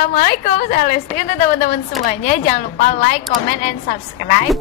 Assalamualaikum, saya Lesti untuk teman-teman semuanya. Jangan lupa like, comment, and subscribe.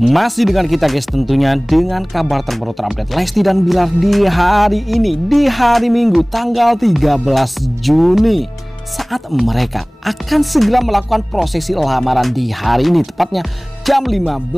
Masih dengan kita guys tentunya dengan kabar terbaru terupdate Lesti dan Bilar di hari ini di hari Minggu tanggal 13 Juni. Saat mereka akan segera melakukan prosesi lamaran di hari ini tepatnya jam 15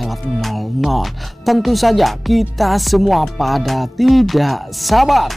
lewat 00 tentu saja kita semua pada tidak sabar.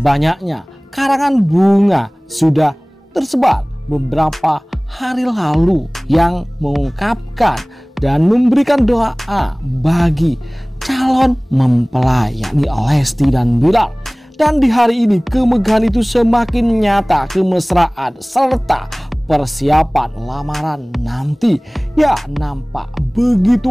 Banyaknya karangan bunga sudah tersebar beberapa hari lalu yang mengungkapkan dan memberikan doa bagi calon mempelai yakni Lesti dan Bilal. Dan di hari ini kemegahan itu semakin nyata kemesraan serta persiapan lamaran nanti ya nampak begitu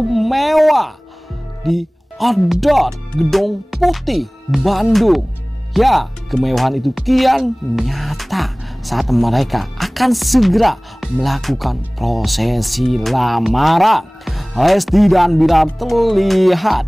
mewah di outdoor Gedung Putih Bandung. Ya, kemewahan itu kian nyata saat mereka akan segera melakukan prosesi lamaran. Lesti dan Bilar terlihat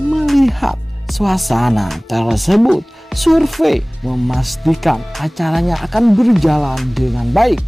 melihat suasana tersebut. Survei memastikan acaranya akan berjalan dengan baik.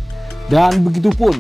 Dan begitupun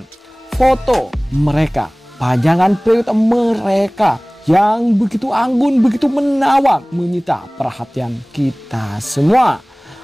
foto mereka, pajangan periode mereka yang begitu anggun, begitu menawan, menyita perhatian kita semua.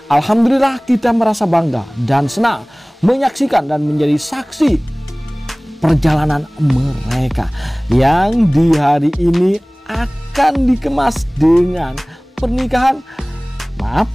Alhamdulillah kita merasa bangga dan senang menyaksikan dan menjadi saksi perjalanan mereka yang di hari ini akan dikemas dengan pernikahan maaf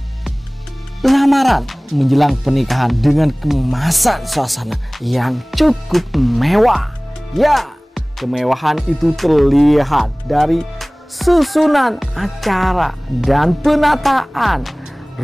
lamaran menjelang pernikahan dengan kemasan suasana yang cukup mewah. Ya kemewahan itu terlihat dari susunan acara dan penataan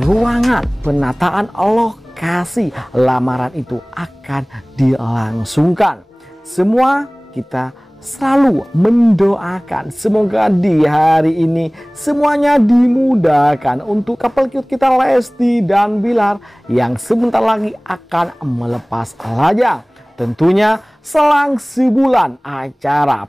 ruangan penataan lokasi. Lamaran itu akan dilangsungkan semua kita selalu mendoakan semoga di hari ini semuanya dimudahkan untuk cute kita Lesti dan Bilar yang sebentar lagi akan melepas lajang. Tentunya selang sebulan acara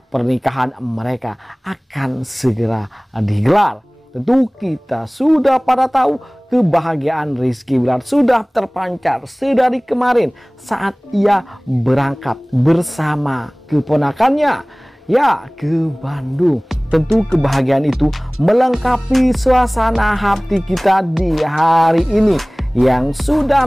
pernikahan mereka akan segera digelar. Tentu kita sudah pada tahu kebahagiaan Rizky Bilar sudah terpancar sedari kemarin saat ia berangkat bersama keponakannya. Ya ke Bandung. Tentu kebahagiaan itu melengkapi suasana hati kita di hari ini. Yang sudah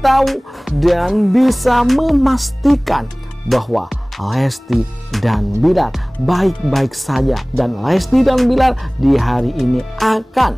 tahu dan bisa memastikan bahwa Lesti dan Bilar baik-baik saja. Dan Lesti dan Bilar di hari ini akan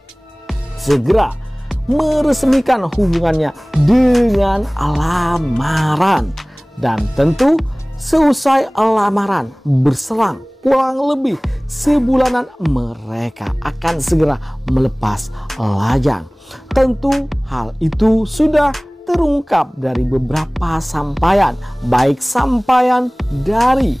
segera meresmikan hubungannya dengan lamaran. Dan tentu seusai lamaran berselang kurang lebih sebulanan mereka akan segera melepas lajang. Tentu hal itu sudah terungkap dari beberapa sampaian, baik sampaian dari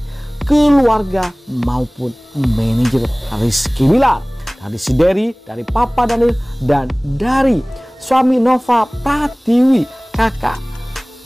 keluarga maupun manajer Rizky Bilar dari si Derry, dari Papa Daniel, dan dari suami Nova Pratiwi, kakak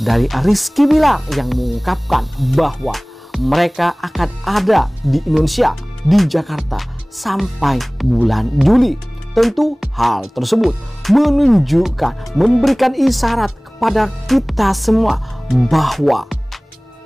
dari Rizky Bilar yang mengungkapkan bahwa mereka akan ada di Indonesia, di Jakarta sampai bulan Juli. Tentu hal tersebut menunjukkan, memberikan isyarat kepada kita semua bahwa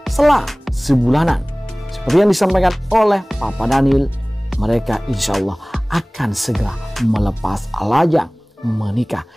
selang sebulanan seperti yang disampaikan oleh Papa Daniel mereka insya Allah akan segera melepas lajang menikah.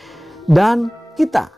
Dan kita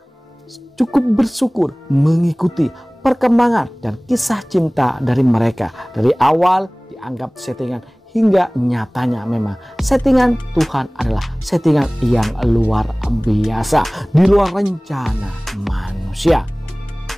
cukup bersyukur mengikuti perkembangan dan kisah cinta dari mereka. Dari awal dianggap settingan hingga nyatanya memang settingan Tuhan adalah settingan yang luar biasa. Di luar rencana manusia.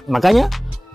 Makanya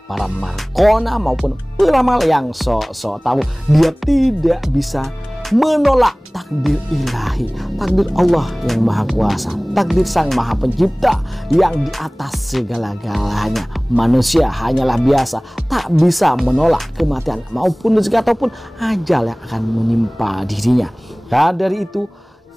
para markona maupun peramal yang sok-sok tahu dia tidak bisa menolak takdir ilahi, takdir Allah yang maha kuasa, takdir sang maha pencipta yang di atas segala-galanya. Manusia hanyalah biasa, tak bisa menolak kematian maupun rezeki ataupun ajal yang akan menimpa dirinya. Karena dari itu,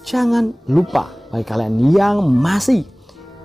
jangan lupa bagi kalian yang masih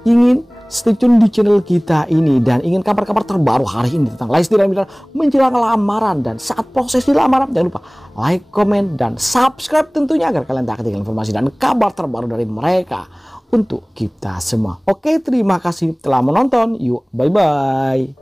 ingin stay tune di channel kita ini dan ingin kabar-kabar terbaru hari ini tentang Lesti dan Bilar menjelang lamaran dan saat prosesi lamaran jangan lupa like, comment, dan subscribe tentunya agar kalian tak ketinggalan informasi dan kabar terbaru dari mereka untuk kita semua. Oke, terima kasih telah menonton. Yuk, bye-bye.